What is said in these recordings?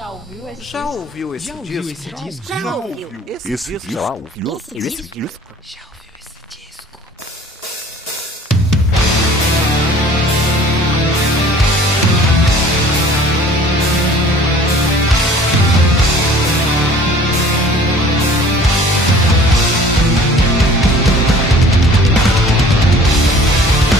Já ouviu esse Já disco? ouviu esse Já disco? ouviu esse disco? Já ouviu esse Esse disco? já ouviu Esse esse disco? disco? Já ouviu esse disco?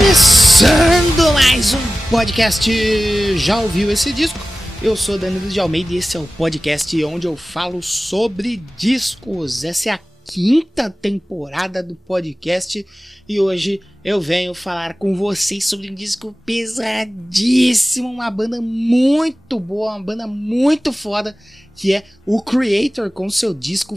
Começando mais um podcast. Já ouviu esse disco? Eu sou Danilo de Almeida e esse é o podcast onde eu falo sobre discos. Essa é a quinta temporada do podcast e hoje eu venho falar com vocês sobre um disco pesadíssimo, uma banda muito boa, uma banda muito foda, que é o Creator com seu disco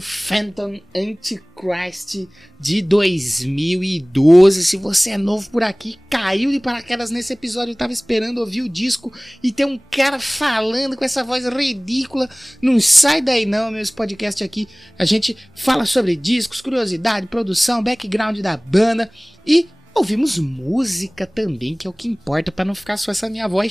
Phantom Antichrist de 2012. Se você é novo por aqui, caiu de paraquedas nesse episódio, eu tava esperando ouvir o disco e tem um cara falando com essa voz ridícula. Não sai daí não, meus podcasts aqui. A gente fala sobre discos, curiosidade, produção, background da banda e Ouvimos música também, que é o que importa, para não ficar só essa minha voz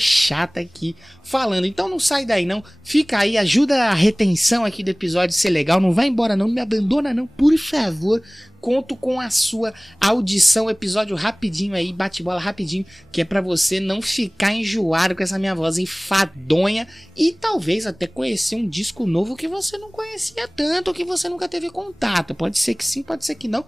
chata aqui falando. Então não sai daí não, fica aí, ajuda a retenção aqui do episódio ser legal. Não vai embora não, não me abandona não, por favor. Conto com a sua audição, episódio rapidinho aí, bate-bola rapidinho, que é para você não ficar enjoado com essa minha voz enfadonha e talvez até conhecer um disco novo que você não conhecia tanto, ou que você nunca teve contato. Pode ser que sim, pode ser que não,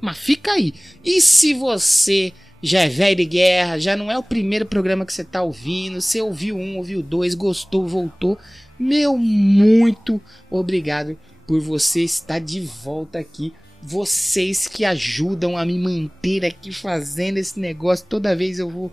mas fica aí. E se você já é velho de guerra, já não é o primeiro programa que você tá ouvindo, você ouviu um, ouviu dois, gostou, voltou, meu muito obrigado por você estar de volta aqui. Vocês que ajudam a me manter aqui fazendo esse negócio. Toda vez eu vou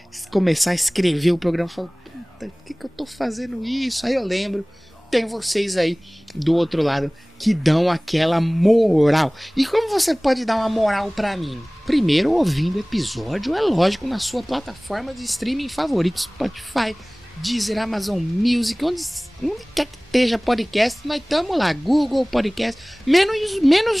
começar a escrever o programa, eu falo, puta, por que, que eu tô fazendo isso? Aí eu lembro, tem vocês aí do outro lado que dão aquela moral. E como você pode dar uma moral pra mim? Primeiro, ouvindo o episódio, é lógico, na sua plataforma de streaming favorito, Spotify, Deezer, Amazon Music, onde, onde quer que esteja podcast, nós estamos lá, Google Podcast, menos, menos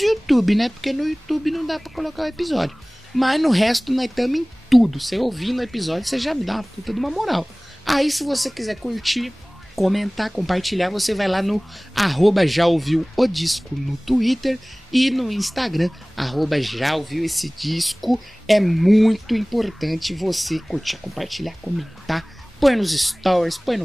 YouTube, né? Porque no YouTube não dá pra colocar o episódio. Mas no resto nós estamos em tudo. Você ouvindo o episódio, você já me dá uma puta de uma moral. Aí se você quiser curtir, comentar, compartilhar, você vai lá no arroba já ouviu o disco no Twitter e no Instagram, arroba já ouviu esse disco. É muito importante você curtir, compartilhar, comentar, põe nos stories, põe no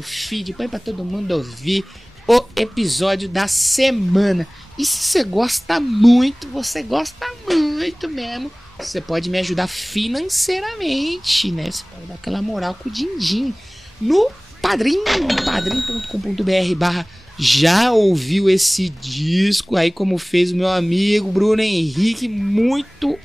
feed, põe pra todo mundo ouvir o episódio da semana. E se você gosta muito, você gosta muito mesmo, você pode me ajudar financeiramente, né? Você pode dar aquela moral com o din-din no Padrim, padrim.com.br barra já ouviu esse disco aí como fez o meu amigo Bruno Henrique, muito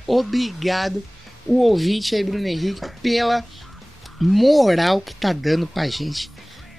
obrigado o ouvinte aí Bruno Henrique pela moral que tá dando pra gente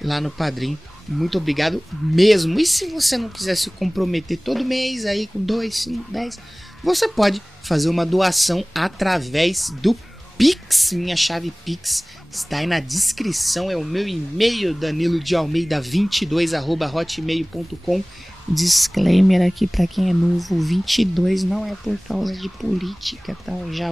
lá no Padrim. Muito obrigado mesmo. E se você não quiser se comprometer todo mês aí com 2, 5, 10, você pode fazer uma doação através do Pix. Minha chave Pix está aí na descrição. É o meu e-mail, Danilo de Almeida 22 hotmail.com. Disclaimer aqui para quem é novo: 22 não é por causa de política, tá? Eu já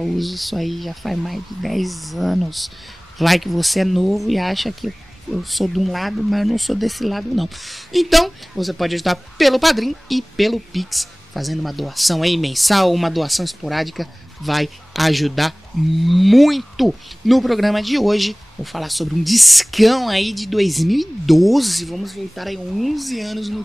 uso isso aí já faz mais de 10 anos. Vai que você é novo e acha que eu sou de um lado, mas não sou desse lado, não. Então, você pode ajudar pelo Padrim e pelo Pix, fazendo uma doação aí mensal, uma doação esporádica, vai ajudar muito. No programa de hoje, vou falar sobre um discão aí de 2012. Vamos voltar aí 11 anos no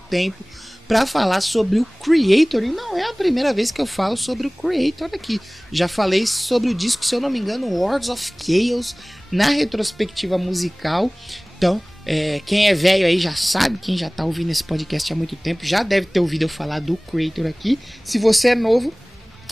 tempo para falar sobre o Creator. E não é a primeira vez que eu falo sobre o Creator aqui. Já falei sobre o disco, se eu não me engano, Words of Chaos, na retrospectiva musical. Então, é, quem é velho aí já sabe, quem já tá ouvindo esse podcast há muito tempo, já deve ter ouvido eu falar do Creator aqui. Se você é novo,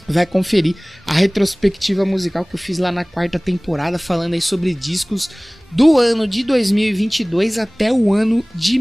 vai conferir a retrospectiva musical que eu fiz lá na quarta temporada, falando aí sobre discos do ano de 2022 até o ano de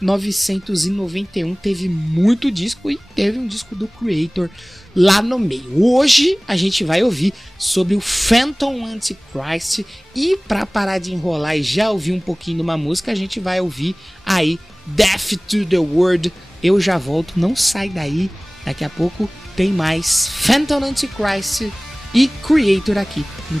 1991. Teve muito disco e teve um disco do Creator lá no meio. Hoje a gente vai ouvir sobre o Phantom Antichrist e para parar de enrolar e já ouvir um pouquinho de uma música, a gente vai ouvir aí Death to the World. Eu já volto, não sai daí. Daqui a pouco tem mais Phantom Antichrist e Creator aqui no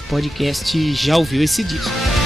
podcast Já ouviu esse disco?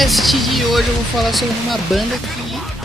Podcast de hoje eu vou falar sobre uma banda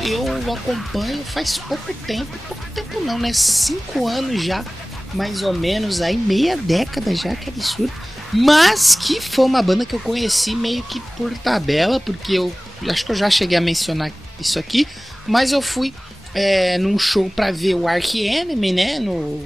que eu acompanho faz pouco tempo. Pouco tempo não, né? Cinco anos já, mais ou menos, aí meia década já, que absurdo. Mas que foi uma banda que eu conheci meio que por tabela, porque eu acho que eu já cheguei a mencionar isso aqui, mas eu fui é, num show pra ver o Ark Enemy, né? No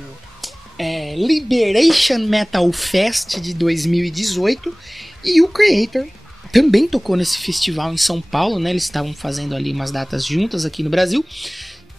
é, Liberation Metal Fest de 2018 e o Creator também tocou nesse festival em São Paulo, né? Eles estavam fazendo ali umas datas juntas aqui no Brasil.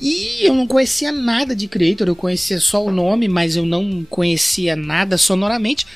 E eu não conhecia nada de Creator, eu conhecia só o nome, mas eu não conhecia nada sonoramente.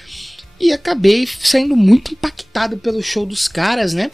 E acabei sendo muito impactado pelo show dos caras, né?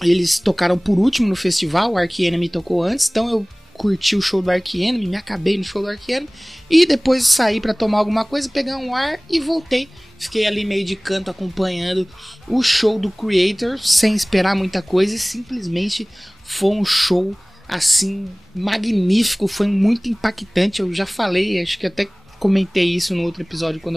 Eles tocaram por último no festival, o Ark Enemy tocou antes, então eu curti o show do Ark Enemy, me acabei no show do Ark Enemy. E depois saí para tomar alguma coisa, pegar um ar e voltei Fiquei ali meio de canto acompanhando o show do Creator, sem esperar muita coisa, e simplesmente foi um show assim magnífico, foi muito impactante. Eu já falei, acho que até comentei isso no outro episódio quando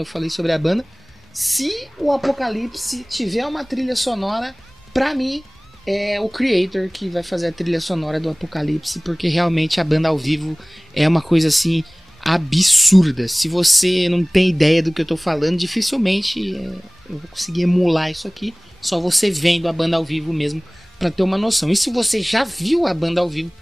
eu falei sobre a banda. Se o Apocalipse tiver uma trilha sonora, pra mim é o Creator que vai fazer a trilha sonora do Apocalipse, porque realmente a banda ao vivo é uma coisa assim absurda. Se você não tem ideia do que eu tô falando, dificilmente é, eu vou conseguir emular isso aqui. Só você vendo a banda ao vivo mesmo para ter uma noção. E se você já viu a banda ao vivo,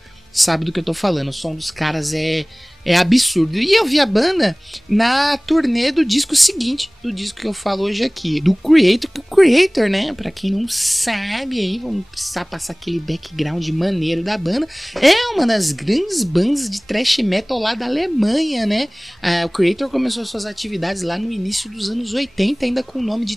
sabe do que eu tô falando. O som dos caras é é absurdo. E eu vi a banda na turnê do disco seguinte, do disco que eu falo hoje aqui, do Creator, o Creator, né? Para quem não sabe aí, vamos precisar passar aquele background maneiro da banda. É uma das grandes bandas de thrash metal lá da Alemanha, né? Ah, o Creator começou suas atividades lá no início dos anos 80, ainda com o nome de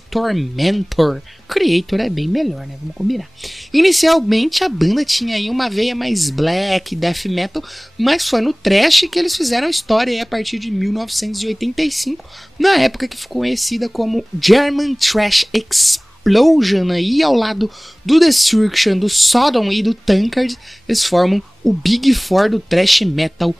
Tormentor. Creator é bem melhor, né? Vamos combinar. Inicialmente a banda tinha aí uma veia mais black, death metal, mas foi no thrash que eles fizeram história a partir de 1985, na época que ficou conhecida como German Trash Explosion, aí ao lado do Destruction, do Sodom e do Tankard, eles formam o Big Four do thrash metal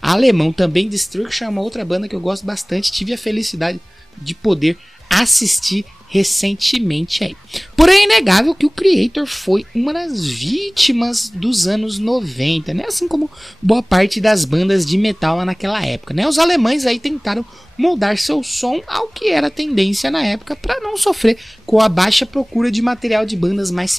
alemão. Também Destruction é uma outra banda que eu gosto bastante, tive a felicidade de poder assistir recentemente aí. Porém, é inegável que o Creator foi uma das vítimas dos anos 90, né? Assim como boa parte das bandas de metal lá naquela época, né? Os alemães aí tentaram moldar seu som ao que era tendência na época para não sofrer com a baixa procura de material de bandas mais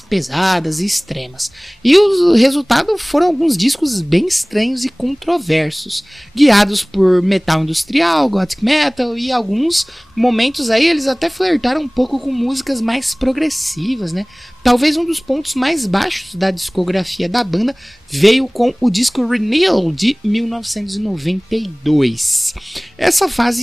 pesadas e extremas. E o resultado foram alguns discos bem estranhos e controversos, guiados por metal industrial, gothic metal e alguns momentos aí eles até flertaram um pouco com músicas mais progressivas, né? Talvez um dos pontos mais baixos da discografia da banda veio com o disco Renewal de 1992. Essa fase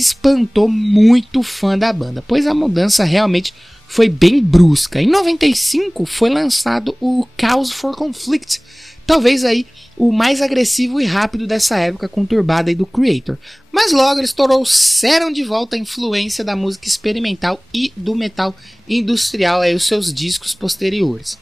espantou muito fã da banda, pois a mudança realmente foi bem brusca. Em 95 foi lançado o Chaos for Conflict, talvez aí o mais agressivo e rápido dessa época conturbada do Creator. Mas logo eles trouxeram de volta a influência da música experimental e do metal industrial aí os seus discos posteriores.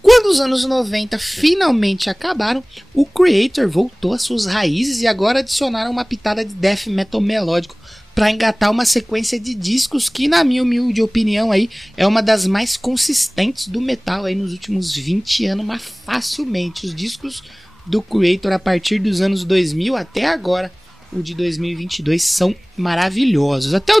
Quando os anos 90 finalmente acabaram, o Creator voltou às suas raízes e agora adicionaram uma pitada de death metal melódico para engatar uma sequência de discos que, na minha humilde opinião, aí, é uma das mais consistentes do metal aí nos últimos 20 anos, mas facilmente. Os discos do Creator a partir dos anos 2000 até agora, o de 2022, são maravilhosos. Até o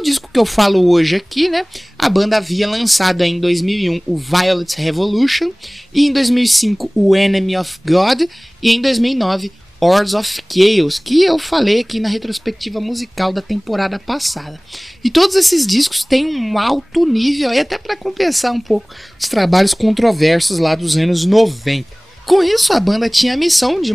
disco que eu falo hoje aqui, né? A banda havia lançado em 2001 o Violet Revolution, e em 2005 o Enemy of God, e em 2009 Hordes of Chaos, que eu falei aqui na retrospectiva musical da temporada passada. E todos esses discos têm um alto nível, e até para compensar um pouco os trabalhos controversos lá dos anos 90. Com isso, a banda tinha a missão de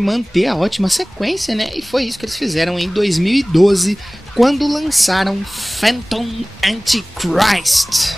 manter a ótima sequência, né? E foi isso que eles fizeram em 2012, quando lançaram Phantom Antichrist.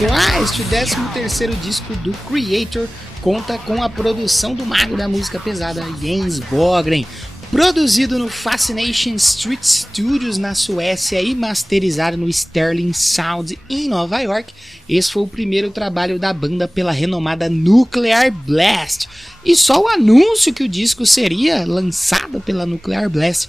Antichrist, o 13 terceiro disco do Creator, conta com a produção do mago da música pesada Jens Bogren, Produzido no Fascination Street Studios na Suécia e masterizado no Sterling Sound em Nova York, esse foi o primeiro trabalho da banda pela renomada Nuclear Blast. E só o anúncio que o disco seria lançado pela Nuclear Blast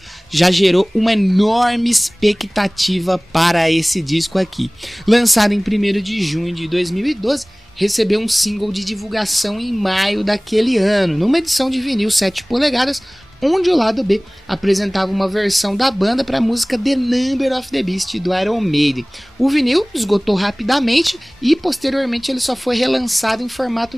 já gerou uma enorme expectativa para esse disco aqui. Lançado em 1 de junho de 2012, recebeu um single de divulgação em maio daquele ano, numa edição de vinil 7 polegadas onde o lado B apresentava uma versão da banda para a música The Number of the Beast do Iron Maiden. O vinil esgotou rapidamente e posteriormente ele só foi relançado em formato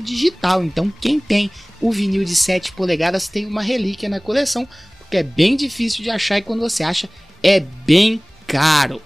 digital. Então quem tem o vinil de 7 polegadas tem uma relíquia na coleção, porque é bem difícil de achar e quando você acha é bem caro.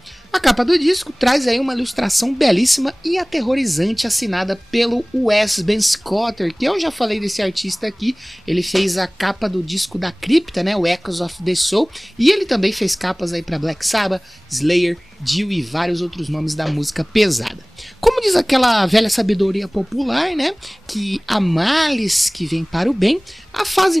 A capa do disco traz aí uma ilustração belíssima e aterrorizante assinada pelo Wes Ben Scotter, que eu já falei desse artista aqui. Ele fez a capa do disco da Cripta, né, o Echoes of the Soul, e ele também fez capas aí para Black Sabbath, Slayer, Dio e vários outros nomes da música pesada. Como diz aquela velha sabedoria popular, né, que a males que vem para o bem, a fase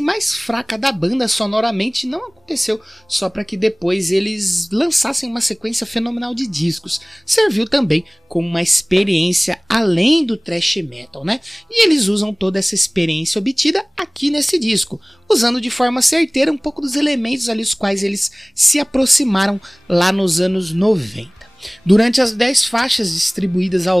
mais fraca da banda sonoramente não aconteceu só para que depois eles lançassem uma sequência fenomenal de discos. Serviu também como uma experiência além do thrash metal, né? E eles usam toda essa experiência obtida aqui nesse disco, usando de forma certeira um pouco dos elementos ali os quais eles se aproximaram lá nos anos 90. Durante as 10 faixas distribuídas ao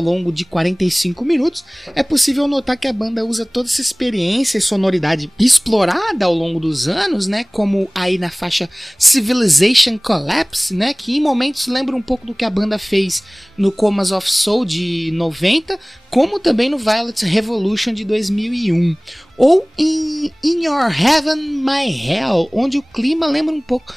longo de 45 minutos, é possível notar que a banda usa toda essa experiência e sonoridade explorada ao longo dos anos, né, como aí na faixa Civilization Collapse, né, que em momentos lembra um pouco do que a banda fez no Comas of Soul de 90, como também no Violet Revolution de 2001, ou em In Your Heaven My Hell, onde o clima lembra um pouco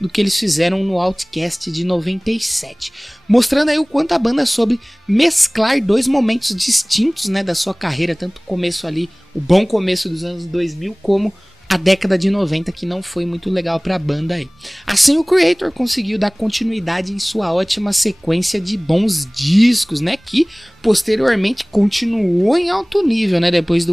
do que eles fizeram no Outcast de 97, mostrando aí o quanto a banda soube mesclar dois momentos distintos, né, da sua carreira, tanto o começo ali, o bom começo dos anos 2000, como a década de 90 que não foi muito legal para a banda aí. Assim o Creator conseguiu dar continuidade em sua ótima sequência de bons discos, né, que posteriormente continuou em alto nível, né? Depois do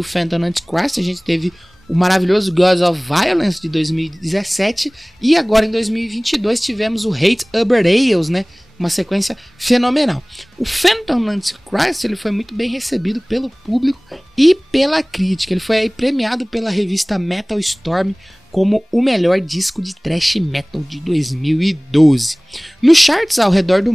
Phantom Antichrist, a gente teve o maravilhoso Gods of Violence de 2017 e agora em 2022 tivemos o Hate Uber Ales, né? Uma sequência fenomenal. O Phantom Antichrist ele foi muito bem recebido pelo público e pela crítica. Ele foi premiado pela revista Metal Storm como o melhor disco de thrash metal de 2012. Nos charts ao redor do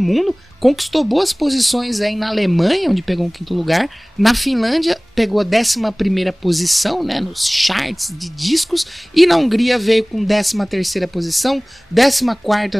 mundo, conquistou boas posições aí na Alemanha, onde pegou um quinto lugar. Na Finlândia, pegou a 11 posição né, nos charts de discos. E na Hungria veio com 13 posição, 14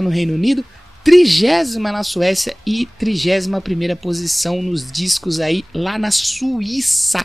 no Reino Unido, trigésima na Suécia e trigésima primeira posição nos discos aí lá na Suíça.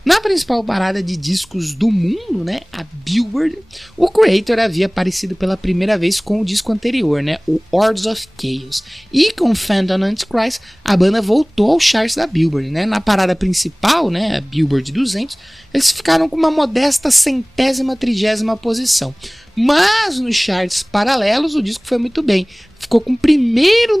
Na principal parada de discos do mundo, né, a Billboard, o Creator havia aparecido pela primeira vez com o disco anterior, né, o Hordes of Chaos. E com Phantom Antichrist, a banda voltou aos charts da Billboard, né? Na parada principal, né, a Billboard 200, eles ficaram com uma modesta centésima trigésima posição. Mas nos charts paralelos o disco foi muito bem. Ficou com primeiro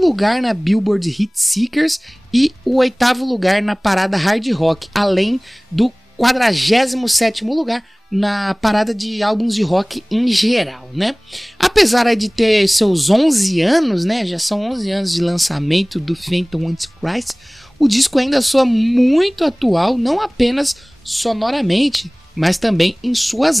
lugar na Billboard Hit Seekers e o oitavo lugar na parada Hard Rock, além do 47 lugar na parada de álbuns de rock em geral, né? Apesar de ter seus 11 anos, né? Já são 11 anos de lançamento do Phantom Antichrist, o disco ainda soa muito atual, não apenas sonoramente, mas também em suas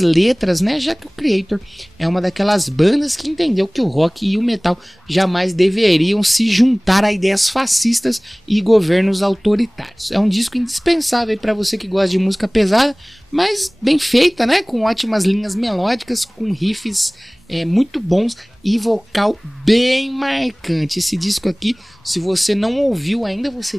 letras, né? Já que o Creator é uma daquelas bandas que entendeu que o rock e o metal jamais deveriam se juntar a ideias fascistas e governos autoritários. É um disco indispensável para você que gosta de música pesada, mas bem feita, né? Com ótimas linhas melódicas, com riffs é, muito bons e vocal bem marcante. Esse disco aqui, se você não ouviu ainda, você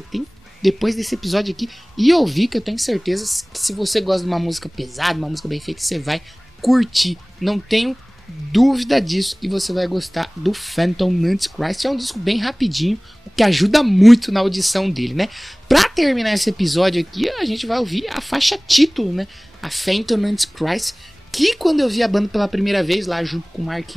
tem depois desse episódio aqui e ouvir, que eu tenho certeza que se você gosta de uma música pesada, uma música bem feita, você vai curtir. Não tenho dúvida disso e você vai gostar do Phantom Antichrist. É um disco bem rapidinho, o que ajuda muito na audição dele, né? Pra terminar esse episódio aqui, a gente vai ouvir a faixa título, né? A Phantom Antichrist, que quando eu vi a banda pela primeira vez lá junto com o Mark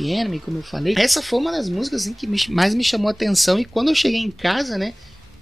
Enemy, como eu falei, essa foi uma das músicas assim, que mais me chamou a atenção e quando eu cheguei em casa, né,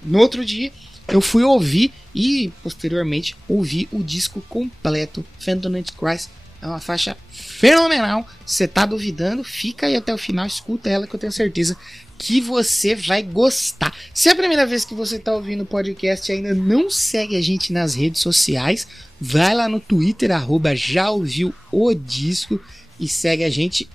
no outro dia, eu fui ouvir e posteriormente ouvi o disco completo, Phantom Christ. É uma faixa fenomenal. Você tá duvidando? Fica aí até o final, escuta ela que eu tenho certeza que você vai gostar. Se é a primeira vez que você está ouvindo o podcast e ainda não segue a gente nas redes sociais, vai lá no Twitter, arroba já ouviu o disco e segue a gente.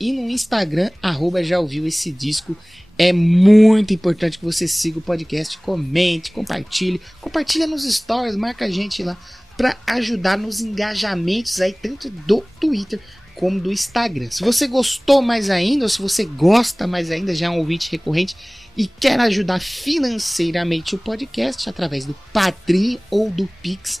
E no Instagram, arroba já ouviu esse disco. É muito importante que você siga o podcast, comente, compartilhe. Compartilha nos stories, marca a gente lá para ajudar nos engajamentos aí tanto do Twitter como do Instagram. Se você gostou mais ainda, ou se você gosta mais ainda, já é um ouvinte recorrente e quer ajudar financeiramente o podcast através do Padrim ou do Pix,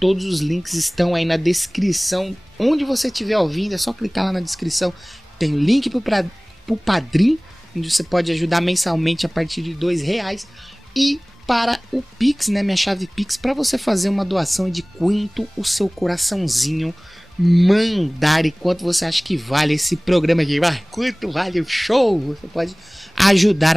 todos os links estão aí na descrição. Onde você estiver ouvindo, é só clicar lá na descrição. Tem link para o Padrim, onde você pode ajudar mensalmente a partir de dois reais. E para o Pix, né, minha chave Pix, para você fazer uma doação de quanto o seu coraçãozinho mandar e quanto você acha que vale esse programa aqui. Ah, quanto vale o show? Você pode ajudar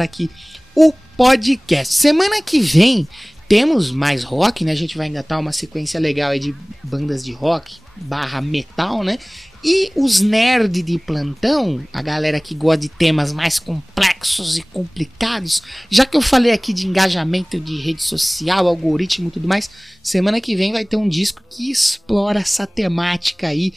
aqui o podcast. Semana que vem temos mais rock, né? A gente vai engatar uma sequência legal de bandas de rock barra metal, né? E os nerds de plantão, a galera que gosta de temas mais complexos e complicados, já que eu falei aqui de engajamento de rede social, algoritmo e tudo mais, semana que vem vai ter um disco que explora essa temática aí,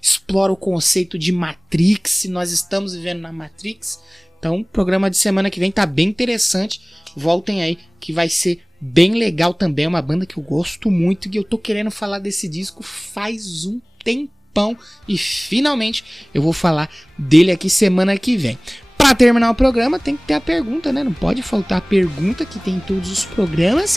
explora o conceito de Matrix, se nós estamos vivendo na Matrix. Então, o programa de semana que vem tá bem interessante. Voltem aí que vai ser bem legal também, é uma banda que eu gosto muito e eu tô querendo falar desse disco faz um tempo tempão e finalmente eu vou falar dele aqui semana que vem. Para terminar o programa tem que ter a pergunta, né? Não pode faltar a pergunta que tem em todos os programas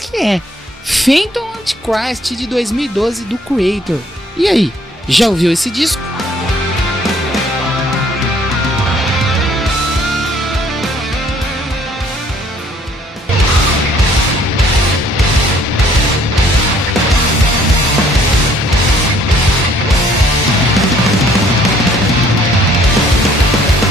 que é Phantom Antichrist de 2012 do Creator. E aí, já ouviu esse disco?